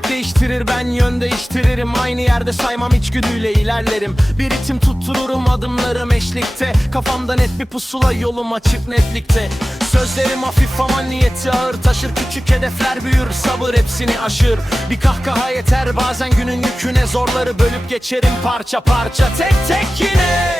değiştirir ben yön değiştiririm. Aynı yerde saymam içgüdüyle ilerlerim. Bir ritim tuttururum adımlarım eşlikte. Kafamda net bir pusula yolum açık netlikte. Sözlerim hafif ama niyeti ağır. Taşır Küçük hedefler büyür sabır hepsini aşır. Bir kahkaha yeter bazen günün yüküne Zorları bölüp geçerim parça parça. Tek tek yine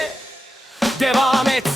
Devam et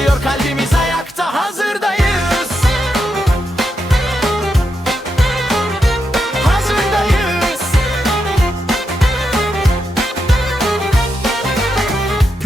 Müzik çalıyor kalbimiz ayakta hazırdayız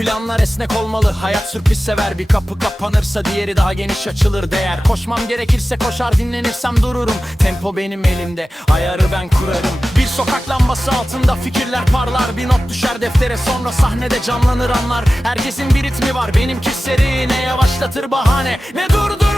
Planlar esnek olmalı. Hayat sürpriz sever. Bir kapı kapanırsa diğeri daha geniş açılır değer. Koşmam gerekirse koşar dinlenirsem dururum. Tempo benim elimde Ayarı ben kurarım. Bir sokak lambası altında fikirler parlar. Bir not düşer deftere sonra sahnede canlanır anlar. Herkesin bir ritmi var Benimki seri ne yavaşlatır bahane. Ne durdurur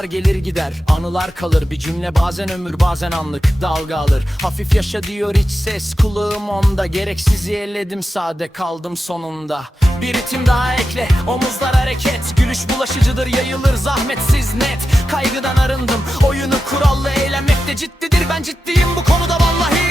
Dostlar gelir gider, anılar kalır. Bir cümle bazen ömür bazen anlık dalga alır. Hafif yaşa diyor iç ses kulağım onda. Gereksizi elledim sade kaldım sonunda. Bir ritim daha ekle omuzlar hareket. Gülüş bulaşıcıdır yayılır zahmetsiz net. Kaygıdan arındım oyunu kurallı eğlenmek de ciddidir. Ben ciddiyim bu konuda vallahi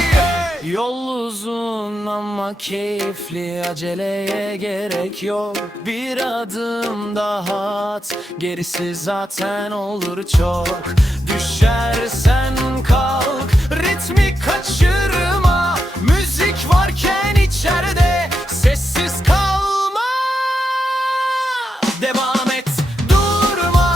Yol uzun ama keyifli aceleye gerek yok. Bir adım daha at gerisi zaten olur çok. Düşersen kalk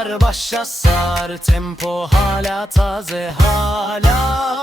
Tekrar başa sar tempo hala taze hala